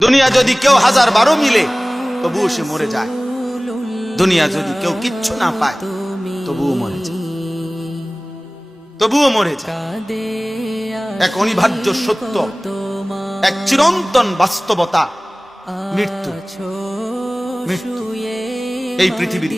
দুনিয়া যদি কেউ হাজার বারো মিলে, তবুও সে মরে যায়। দুনিয়া যদি কেউ কিচ্ছু না পায়, তবুও মরে যায়। তবুও মরে যায়। এক অনিবার্য সত্য, এক চিরন্তন বাস্তবতা মৃত্যু। মৃত্যু। এই পৃথিবীর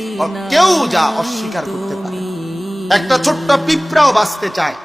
কেউ যা অস্বীকার করতে পারে। একটা ছোট্ট পিঁপড়াও বাঁচতে চায়,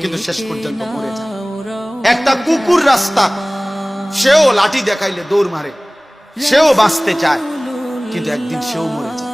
কিন্তু শেষ পর্যন্ত মরে যায়। একটা কুকুর রাস্তা সেও লাঠি দেখাইলে দৌড় মারে। সেও বাঁচতে চায়, কিন্তু একদিন সেও মরে যায়।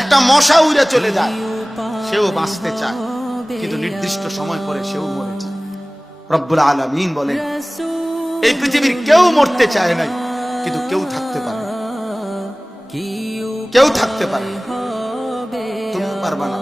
একটা মশা উড়ে চলে যায়, সেও বাঁচতে চায়, কিন্তু নির্দিষ্ট সময় পরে সেও মরে যায়। রব্বুল আলামিন বলেন, এই পৃথিবীর কেউ মরতে চায় নাই, কিন্তু কেউ থাকতে পারে কেউ থাকতে পারে। তুমি পারবা না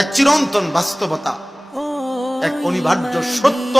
এক চিরন্তন বাস্তবতা, এক অনিবার্য সত্য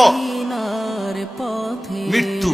মৃত্যু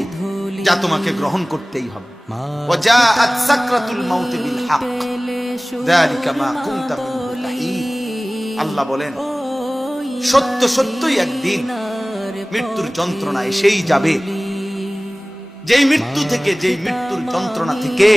যা তোমাকে গ্রহণ করতেই হবে وجاءت سكرة الموت بالحق ذلك ما كنت منه تحيد আল্লাহ বলেন সত্য সত্যই একদিন মৃত্যুর যন্ত্রণা এসেই যাবে যেই মৃত্যু থেকে যেই মৃত্যুর যন্ত্রণা থেকে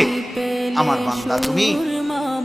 আমার বান্দা তুমি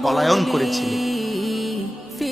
পলায়ন করেছিলে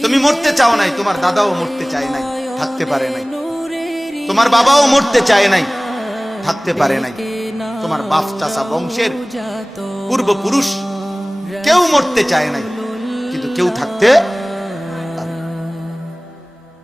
তুমি মরতে চাও নাই তোমার দাদাও মরতে চায় নাই থাকতে পারে নাই তোমার বাবাও মরতে চায় নাই, থাকতে পারে নাই। তোমার বাপ চাষা বংশের পূর্বপুরুষ কেউ মরতে চায় নাই, কিন্তু কেউ থাকতে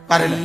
পারে- না